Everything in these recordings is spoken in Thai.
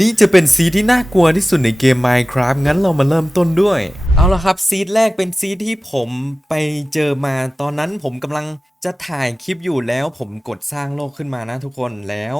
นี่จะเป็นซีที่น่ากลัวที่สุดในเกม Minecraft งั้นเรามาเริ่มต้นด้วย เอาละครับซีดแรกเป็นซีที่ผมไปเจอมาตอนนั้นผมกำลังจะถ่ายคลิปอยู่แล้วผมกดสร้างโลกขึ้นมานะทุกคนแล้ว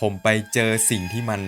ผมไปเจอสิ่งที่มัน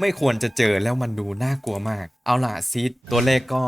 ไม่ควรจะเจอแล้วมันดูน่ากลัวมาก เอาล่ะซีดตัวเลขก็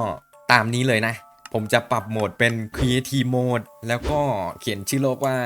ตามนี้เลยนะ ผมจะปรับโหมดเป็น Creative Mode แล้วก็เขียนชื่อโลกว่า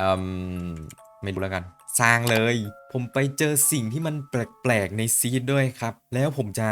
อืมไม่รู้แล้วกัน สร้างเลย ผมไปเจอสิ่งที่มันแปลกๆในซีดด้วยครับ แล้วผมจะ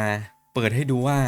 เปิดให้ดูว่า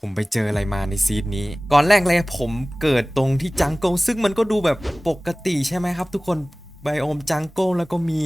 ผมไปเจออะไรมาในซีดนี้ ก่อนแรกเลยผมเกิดตรงที่จังเกิลซึ่งมันก็ดูแบบปกติใช่ไหมครับ ทุกคนไบโอมจังเกิลแล้วก็มี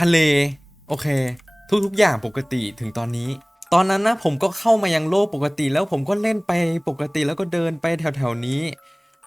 ทะเล โอเค ทุกๆอย่างปกติถึงตอนนี้ ตอนนั้นนะผมก็เข้ามายังโลกปกติ แล้วผมก็เล่นไปปกติแล้วก็เดินไปแถวๆนี้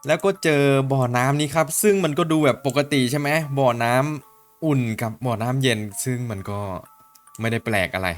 แล้วก็เจอบ่อน้ำนี้ครับ ซึ่งมันก็ดูแบบปกติใช่ไหมบ่อน้ำ อุ่นกับบ่อน้ำเย็น ซึ่งมันก็ไม่ได้แปลกอะไร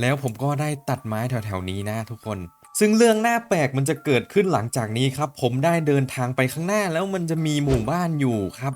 แล้วผมก็ได้ตัดไม้แถวๆนี้นะทุกคน ซึ่งเรื่องน่าแปลกมันจะเกิดขึ้นหลังจากนี้ครับ ผมได้เดินทางไปข้างหน้าแล้วมันจะมีหมู่บ้านอยู่ครับ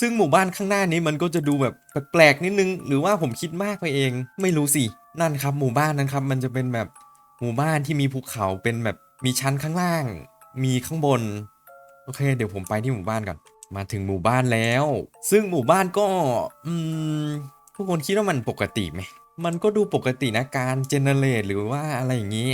ซึ่งหมู่บ้านข้างหน้านี้มันก็จะดูแบบแปลกๆนิดนึง หรือว่าผมคิดมากไปเอง ไม่รู้สินั่นครับ หมู่บ้านนั้นครับ มันจะเป็นแบบหมู่บ้านที่มีภูเขาเป็นแบบมีชั้นข้างล่าง มีข้างบน โอเค เดี๋ยวผมไปที่หมู่บ้านก่อน มาถึงหมู่บ้านแล้ว ซึ่งหมู่บ้านก็ อืมทุกคนคิดว่ามันปกติไหมมันก็ดูปกตินะการเจเนเรตหรือว่าอะไรอย่างนี้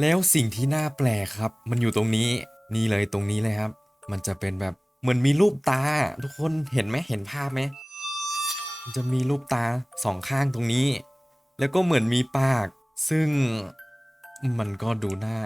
แล้วสิ่งที่น่าแปลกครับ มันอยู่ตรงนี้นี่เลยตรงนี้เลยครับ มันจะเป็นแบบเหมือนมีรูปตา ทุกคนเห็นไหมเห็นภาพไหมมันจะมีรูปตาสองข้างตรงนี้ แล้วก็เหมือนมีปาก ซึ่งมันก็ดูน่า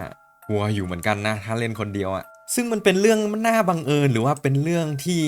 กลัวอยู่เหมือนกันนะ ถ้าเล่นคนเดียวอะ ซึ่งมันเป็นเรื่องน่าบังเอิญหรือว่าเป็นเรื่องที่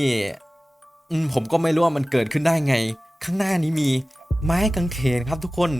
ผมก็ไม่รู้ว่ามันเกิดขึ้นได้ไง ข้างหน้านี้มีไม้กางเขนครับทุกคน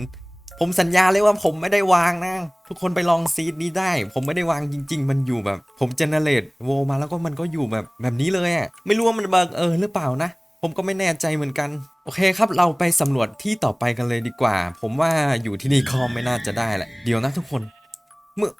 ผมสัญญาเลยว่าผมไม่ได้วางนะ ทุกคนไปลองซีดนี้ได้ ผมไม่ได้วางจริง ๆ มันอยู่แบบ ผมเจเนเรตโวมาแล้วก็มันก็อยู่แบบแบบนี้เลยอะไม่รู้ว่ามันบังเอิญหรือเปล่านะ ผมก็ไม่แน่ใจเหมือนกัน โอเคครับ เราไปสำรวจที่ต่อไปกันเลยดีกว่า ผมว่าอยู่ที่นี่คอมไม่น่าจะได้แหละเดี๋ยวนะทุกคน เมื่อ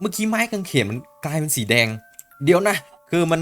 เมื่อกี้ไม้กางเขนมันกลายเป็นสีแดง เดี๋ยวนะ คือมัน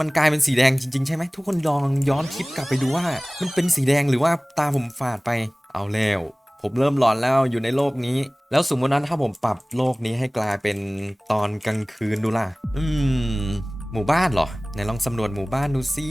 มันกลายเป็นสีแดงจริง ๆ ใช่ไหมทุกคนลองย้อนคลิปกลับไปดูว่า มันเป็นสีแดงหรือว่าตาผมฝาดไปเอาแล้วผมเริ่มหลอนแล้วอยู่ในโลกนี้ แล้วสมมตินั้นถ้าผมปรับโลกนี้ให้กลายเป็นตอนกลางคืนดูล่ะ อืม หมู่บ้านเหรอไหนลองสำรวจหมู่บ้านดูซิ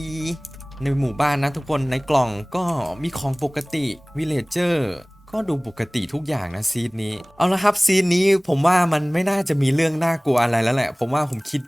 ในหมู่บ้านนะทุกคนในกล่องก็มีของปกติวิเลเจอร์ก็ดูปกติทุกอย่างนะซีดนี้ เอาละครับซีดนี้ผมว่ามันไม่น่าจะมีเรื่องน่ากลัวอะไรแล้วแหละ ผมว่าผมคิด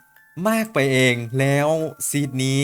มากไปเองแล้วซีดนี้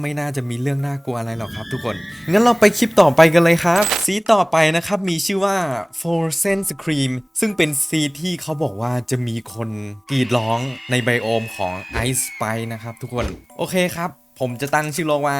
ไม่น่าจะมีเรื่องน่ากลัวอะไรหรอกครับทุกคน งั้นเราไปคลิปต่อไปกันเลยครับ ซีต่อไปนะครับมีชื่อว่า Frozen Scream ซึ่งเป็นซีที่เขาบอกว่าจะมีคนกรีดร้องในไบโอมของ Ice Spice นะครับทุกคน โอเคครับ ผมจะตั้งชื่อโลกว่า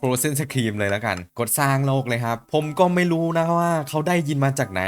Frozen Scream เลยแล้วกัน กดสร้างโลกเลยครับ ผมก็ไม่รู้นะว่าเขาได้ยินมาจากไหน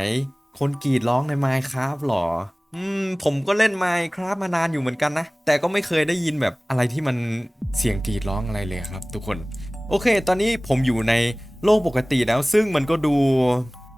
คนกรีดร้องใน Minecraft หรอ อืมผมก็เล่น Minecraft มานานอยู่เหมือนกันนะ แต่ก็ไม่เคยได้ยินแบบอะไรที่มันเสียงกรีดร้องอะไรเลยครับ ทุกคน โอเค ตอนนี้ผมอยู่ในโลกปกติแล้ว ซึ่งมันก็ดู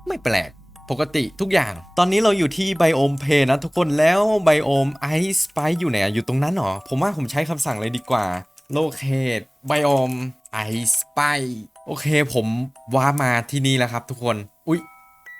ไม่แปลกปกติทุกอย่าง ตอนนี้เราอยู่ที่ไบโอมเพนะทุกคนแล้วไบโอมไอสไปอยู่ไหนอะอยู่ตรงนั้นเหรอ ผมว่าผมใช้คำสั่งเลยดีกว่า โลเคตไบโอมไอสไปโอเค ผมว้ามาที่นี่แล้วครับทุกคน อุ๊ย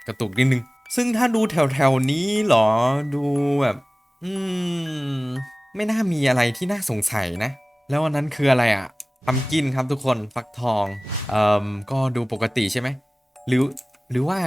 กระตุกนิดนึง ซึ่งถ้าดูแถวแถวๆนี้เหรอดูแบบ อืม ไม่น่ามีอะไรที่น่าสงสัยนะ แล้วอันนั้นคืออะไรอะพัมกินครับทุกคนฟักทองเอ่อก็ดูปกติใช่ไหมหรือหรือว่า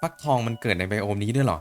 ฟักทองมันเกิดในไบโอมนี้ด้วยเหรอ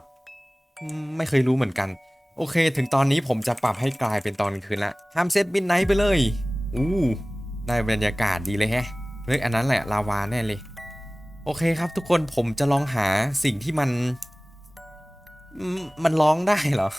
ไม่เคยรู้เหมือนกัน โอเค ถึงตอนนี้ผมจะปรับให้กลายเป็นตอนกลางคืนละห้ามเซตบินไนท์ไปเลย อู้ได้บรรยากาศดีเลยแฮะเฮ้ยอันนั้นแหละลาวาแน่เลย โอเคครับทุกคนผมจะลองหาสิ่งที่มัน มันร้องได้เหรอ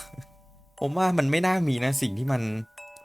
ผมว่ามันไม่น่ามีนะสิ่งที่มัน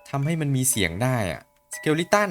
ทำให้มันมีเสียงได้อะสเกลิตัน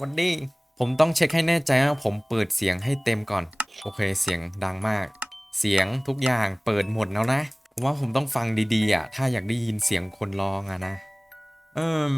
วันนี้ผมต้องเช็คให้แน่ใจว่าผมเปิดเสียงให้เต็มก่อน โอเคเสียงดังมาก เสียงทุกอย่างเปิดหมดแล้วนะ ผมว่าผมต้องฟังดีๆอะ ถ้าอยากได้ยินเสียงคนร้องอะนะ เอิม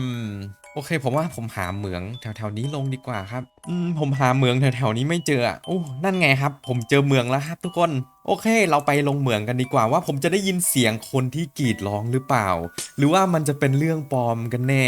โอเค ผมว่าผมหาเหมืองแถวๆนี้ลงดีกว่าครับอืมผมหาเหมืองแถวๆนี้ไม่เจออะโอ้นั่นไงครับ ผมเจอเหมืองแล้วครับ ทุกคน โอเค เราไปลงเหมืองกันดีกว่าว่า ผมจะได้ยินเสียงคนที่กรีดร้องหรือเปล่า หรือว่ามันจะเป็นเรื่องปลอมกันแน่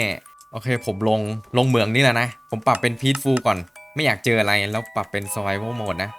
โอเค ผมลงลงเหมืองนี่แหละนะผมปรับเป็นพีทฟูก่อน ไม่อยากเจออะไรแล้วปรับเป็น survival mode นะ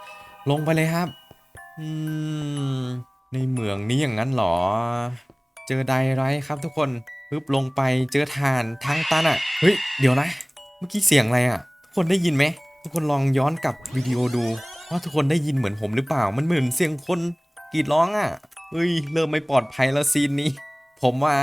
ลงไปเลยครับอืมในเหมืองนี้อย่างนั้นเหรอ เจอไดไรครับทุกคน ปึ๊บลงไปเจอทานทางตันอะเฮ้ยเดี๋ยวนะ เมื่อกี้เสียงอะไรอะ ทุกคนได้ยินไหมทุกคนลองย้อนกลับวิดีโอดูว่าทุกคนได้ยินเหมือนผมหรือเปล่า มันเหมือนเสียงคนกรีดร้องอะเฮ้ยเริ่มไม่ปลอดภัยแล้วซีนนี้ ผมว่า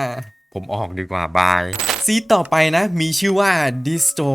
ผมออกดีกว่าบาย ซีต่อไปนะ มีชื่อว่า Disto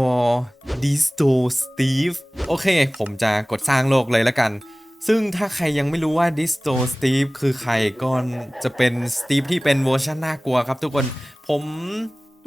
Disto Steve โอเค ผมจะกดสร้างโลกเลยละกัน ซึ่งถ้าใครยังไม่รู้ว่า Disto Steve คือใครก็จะเป็น Steve ที่เป็นเวอร์ชันน่ากลัวครับทุกคนผม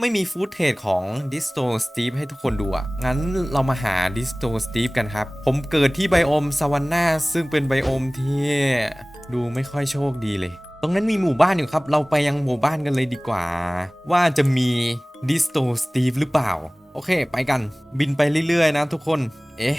ไม่มีฟูตเทจของ Disto Steve ให้ทุกคนดูอะ งั้นเรามาหา Disto Steve กันครับ ผมเกิดที่ไบโอมซาวันนาซึ่งเป็นไบโอมที่ดูไม่ค่อยโชคดีเลย ตรงนั้นมีหมู่บ้านอยู่ครับ เราไปยังหมู่บ้านกันเลยดีกว่า ว่าจะมี Disto Steve หรือเปล่า โอเค ไปกัน บินไปเรื่อยๆนะทุกคน เอ๊ะ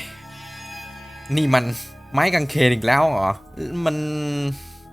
นี่มัน ไม้กางเขนอีกแล้วเหรอ มัน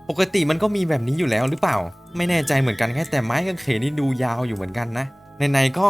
ปกติมันก็มีแบบนี้อยู่แล้วหรือเปล่า ไม่แน่ใจเหมือนกันแค่แต่ไม้กางเขนนี่ดูยาวอยู่เหมือนกันนะ ในๆก็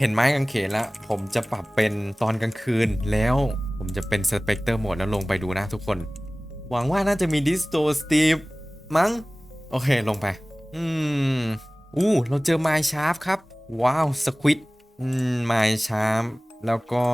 เห็นไม้กางเขนแล้วผมจะปรับเป็นตอนกลางคืนแล้ว ผมจะเป็นสเปกเตอร์โหมดแล้วลงไปดูนะทุกคน หวังว่าน่าจะมีดิสโตสตีฟมั้ง โอเคลงไป อืมอู้เราเจอไมชาร์ฟครับ ว้าวสควิตอืมไมชาร์ฟแล้วก็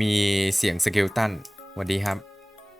มีเสียงสเกลตัน สวัสดีครับ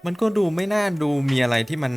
มันก็ดูไม่น่าดูมีอะไรที่มัน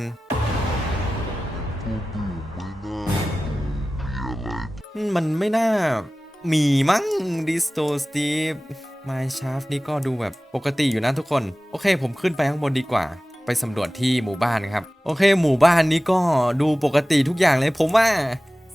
มันไม่น่ามีมั้งดิสโตสตีฟไมชาร์ฟนี่ก็ดูแบบปกติอยู่นะทุกคน โอเค ผมขึ้นไปข้างบนดีกว่า ไปสำรวจที่หมู่บ้านครับ โอเค หมู่บ้านนี้ก็ดูปกติทุกอย่างเลย ผมว่า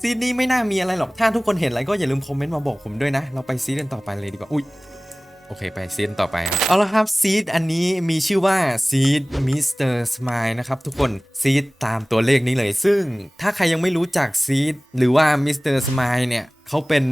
ซีนนี้ไม่น่ามีอะไรหรอก ถ้าทุกคนเห็นอะไรก็อย่าลืมคอมเมนต์มาบอกผมด้วยนะ เราไปซีนกันต่อไปเลยดีกว่า อุ้ย อเคไปซีนต่อไปครับ เอาละครับซีดอันนี้มีชื่อว่าซีดมิสเตอร์สมายนะครับทุกคนซีดตามตัวเลขนี้เลย ซึ่งถ้าใครยังไม่รู้จักซีดหรือว่ามิสเตอร์สมายเนี่ยเขาเป็น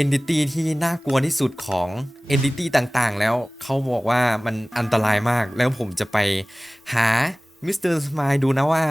entity ที่น่ากลัวที่สุดของ entity ต่างๆ แล้วเขาบอกว่ามันอันตรายมากแล้วผมจะไปหามิสเตอร์สมายดูนะว่า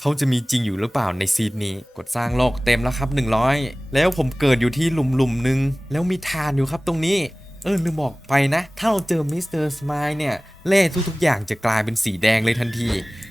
เขาจะมีจริงอยู่หรือเปล่าในซีดนี้ กดสร้างโลกเต็มแล้วครับ 100 แล้วผมเกิดอยู่ที่หลุมๆหนึ่งแล้วมีทานอยู่ครับตรงนี้ เออลืมบอกไปนะ ถ้าเราเจอมิสเตอร์สมายเนี่ยแร่ทุกๆ อย่างจะกลายเป็นสีแดงเลยทันที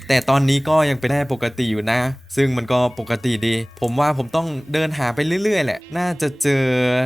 แต่ตอนนี้ก็ยังเป็นแร่ปกติอยู่นะ ซึ่งมันก็ปกติดี ผมว่าผมต้องเดินหาไปเรื่อยๆ แหละ น่าจะเจอ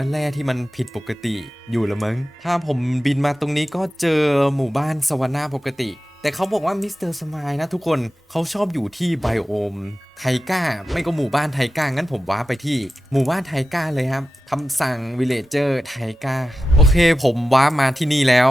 แร่ที่มันผิดปกติอยู่ละมั้ง ถ้าผมบินมาตรงนี้ก็เจอหมู่บ้านสวรรค์ปกติ แต่เขาบอกว่ามิสเตอร์สมายนะทุกคนเขาชอบอยู่ที่ไบโอมไทก้า ไม่ก็หมู่บ้านไทก้า งั้นผมว้าไปที่หมู่บ้านไทก้าเลยครับคำสั่งวิลเลเจอร์ไทก้า โอเคผมว้ามาที่นี่แล้ว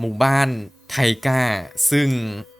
หมู่บ้านไทก้า ซึ่ง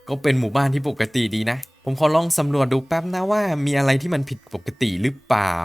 ก็เป็นหมู่บ้านที่ปกติดีนะ ผมขอลองสำรวจดูแป๊บนะว่ามีอะไรที่มันผิดปกติหรือเปล่า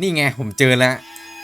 นี่ไงผมเจอแล้ว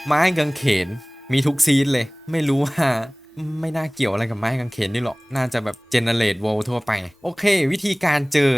ไม้กางเขนมีทุกซีนเลย ไม่รู้ว่า ไม่น่าเกี่ยวอะไรกับไม้กางเขนนี่หรอก น่าจะแบบเจเนเรตโวทั่วไป โอเค วิธีการเจอ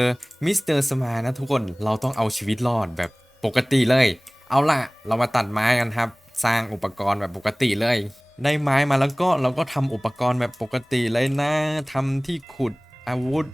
มิสเตอร์สมานะทุกคน เราต้องเอาชีวิตรอดแบบปกติเลย เอาล่ะ เรามาตัดไม้กันครับ สร้างอุปกรณ์แบบปกติเลย ได้ไม้มาแล้วก็เราก็ทำอุปกรณ์แบบปกติเลยนะทำที่ขุดอาวุธ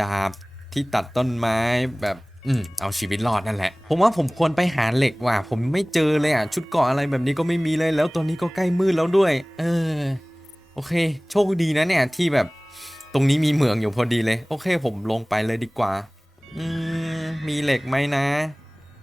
ดาบที่ตัดต้นไม้แบบอืมเอาชีวิตรอดนั่นแหละ ผมว่าผมควรไปหาเหล็กว่ะ ผมไม่เจอเลยอะ ชุดเกาะอะไรแบบนี้ก็ไม่มีเลย แล้วตอนนี้ก็ใกล้มืดแล้วด้วย เออ โอเค โชคดีนะเนี่ยที่แบบตรงนี้มีเหมืองอยู่พอดีเลย โอเคผมลงไปเลยดีกว่า อืมมีเหล็กไหมนะ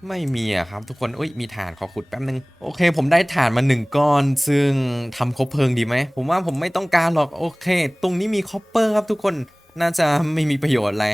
ไม่มีอะครับ ทุกคนอุ้ยมีถ่านขอขุดแป๊บนึงโอเค ผมได้ถ่านมาหนึ่งก้อน ซึ่งทำคบเพลิงดีไหมผมว่าผมไม่ต้องการหรอกโอเค ตรงนี้มีคอปเปอร์ครับทุกคนน่าจะไม่มีประโยชน์อะไร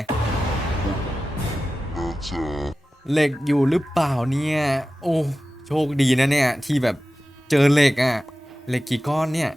เหล็กอยู่หรือเปล่าเนี่ย โอ้โชคดีนะเนี่ยที่แบบเจอเหล็กอะเหล็กกี่ก้อนเนี่ย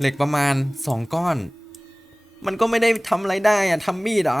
เหล็กประมาณ2ก้อน มันก็ไม่ได้ทำอะไรได้อะทำมีดเหรอ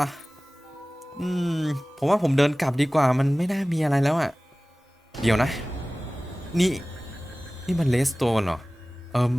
อืม ผมว่าผมเดินกลับดีกว่า มันไม่น่ามีอะไรแล้วอะเดี๋ยวนะ นี่ นี่มันเลสโตนเหรอ เอิม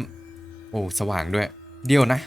โอ้สว่างด้วย เดี๋ยวนะ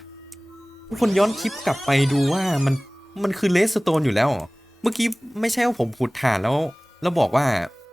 ทุกคนย้อนคลิปกลับไปดูว่ามันมันคือเลสโตนอยู่แล้ว เมื่อกี้ไม่ใช่ว่าผมขุดถ่านแล้ว แล้วบอกว่า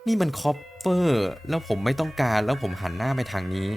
นี่มันคอปเปอร์ แล้วผมไม่ต้องการแล้วผมหันหน้าไปทางนี้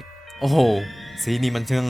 อ้โหซีนี้มันเชิง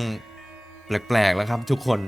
แปลกๆแล้วครับ ทุกคน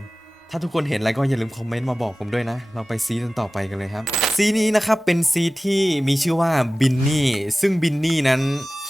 ถ้าทุกคนเห็นอะไรก็อย่าลืมคอมเมนต์มาบอกผมด้วยนะ เราไปซีนต่อไปกันเลยครับ ซีนี้นะครับเป็นซีที่มีชื่อว่าบินนี่ ซึ่งบินนี่นั้น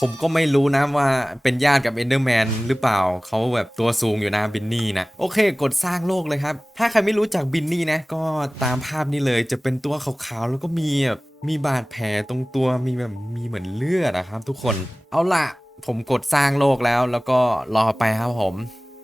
ผมก็ไม่รู้นะว่าเป็นญาติกับเอนเดอร์แมนหรือเปล่า เขาแบบตัวสูงอยู่นะบินนี่นะ โอเค กดสร้างโลกเลยครับ ถ้าใครไม่รู้จักบินนี่นะ ก็ตามภาพนี้เลยจะเป็นตัวขาวๆ แล้วก็มีแบบมีบาดแผลตรงตัวมีแบบมีเหมือนเลือดนะครับทุกคน เอาล่ะ ผมกดสร้างโลกแล้ว แล้วก็รอไปครับผม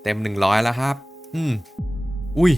เต็ม 100 แล้วครับ อืม อุ้ย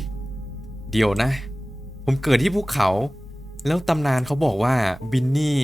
เดี๋ยวนะ ผมเกิดที่ภูเขา แล้วตำนานเขาบอกว่าบินนี่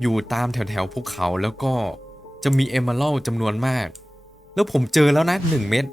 อยู่ตามแถวแถวๆภูเขาแล้วก็จะมีเอม a ร d จำนวนมาก แล้วผมเจอแล้วนะ 1 เม็ด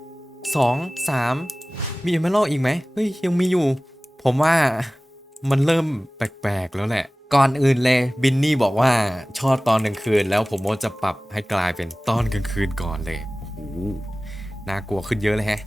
2 3 มีเอม a ร d อีกไหมเฮ้ยยังมีอยู่ ผมว่ามันเริ่มแปลกๆแล้วแหละ ก่อนอื่นเลยบินนี่บอกว่าชอบตอนกลางคืน แล้วผมว่าจะปรับให้กลายเป็นตอนกลางคืนก่อนเลยโอ้โหน่ากลัวขึ้นเยอะเลยฮะ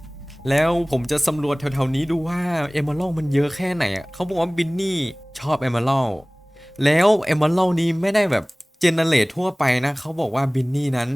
แล้วผมจะสำรวจแถวๆนี้ดูว่าเอม a ร d มันเยอะแค่ไหนอะเขาบอกว่าบินนี่ชอบเอม a ร d แล้วเอม a ร d นี้ไม่ได้แบบเจเนเรตทั่วไปนะเขาบอกว่าบินนี่นั้น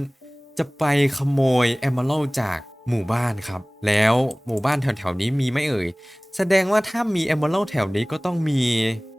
จะไปขโมยเอม a ร d จาก หมู่บ้านครับ แล้วหมู่บ้านแถวๆนี้มีไหม่เอ่ย แสดงว่าถ้ามีเอม a ร d แถวนี้ก็ต้องมี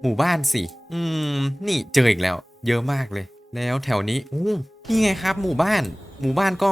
หมู่บ้านสิ อืม นี่เจออีกแล้ว เยอะมากเลย แล้วแถวนี้อู้นี่ไงครับ หมู่บ้าน หมู่บ้านก็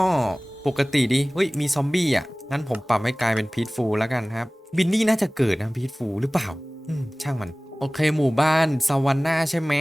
ปกติดีเฮ้ย มีซอมบี้อะ งั้นผมปรับให้กลายเป็นพีทฟูแล้วกันครับ บินนี่น่าจะเกิดนะพีทฟูหรือเปล่า อืม ช่างมัน โอเค หมู่บ้านสวรรค์หน้าใช่ไหม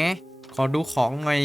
ขอดูของหน่อย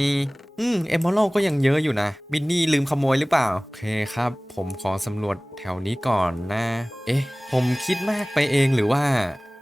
อืมเอม a ร d ก็ยังเยอะอยู่นะ บินนี่ลืมขโมยหรือเปล่า โอเคครับ ผมขอสำรวจแถวนี้ก่อนนะ เอ๊ะ ผมคิดมากไปเองหรือว่า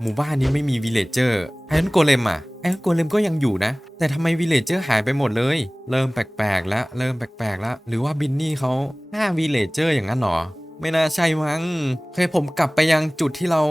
หมู่บ้านนี้ไม่มีวิลเลจเจอร์ไอรอนโกเลมอะไอรอนโกเลมก็ยังอยู่นะ แต่ทำไมวิลเลจเจอร์หายไปหมดเลย เริ่มแปลกๆแล้ว เริ่มแปลกๆแล้ว หรือว่าบินนี่เขาห้าวิลเลจเจอร์อย่างนั้นหรอ ไม่น่าใช่มั้งโอเคผมกลับไปยังจุดที่เรา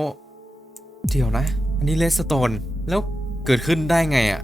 เดี๋ยวนะ อันนี้เลสโตน แล้วเกิดขึ้นได้ไงอะ่ะ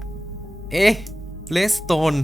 เอ๊ะเลสโตน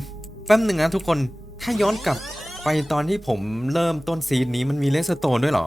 แป๊บหนึ่งนะทุกคน ถ้าย้อนกลับไปตอนที่ผมเริ่มต้นซีนนี้มันมีเลสโตนด้วยเหรอ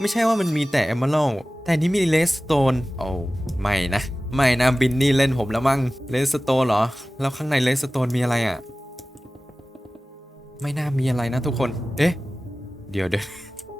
ไม่ใช่ว่ามันมีแต่เอม a ร d แต่นี่มีเลสโตนโอ้ไม่นะ ไม่นะบินนี่เล่นผมแล้วมั้งเลสโตนเหรอ แล้วข้างในเลสโตนมีอะไรอะ่ะ ไม่น่ามีอะไรนะทุกคน เอ๊ะ เดี๋ยวเดี๋ยว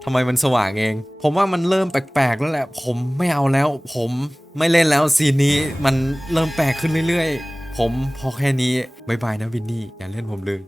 ทำไมมันสว่างเอง ผมว่ามันเริ่มแปลกๆแล้วแหละ ผมไม่เอาแล้ว ผมไม่เล่นแล้วซีนนี้มันเริ่มแปลกขึ้นเรื่อยๆ ผมพอแค่นี้บายบายนะวินนี่อย่าเล่นผมเลย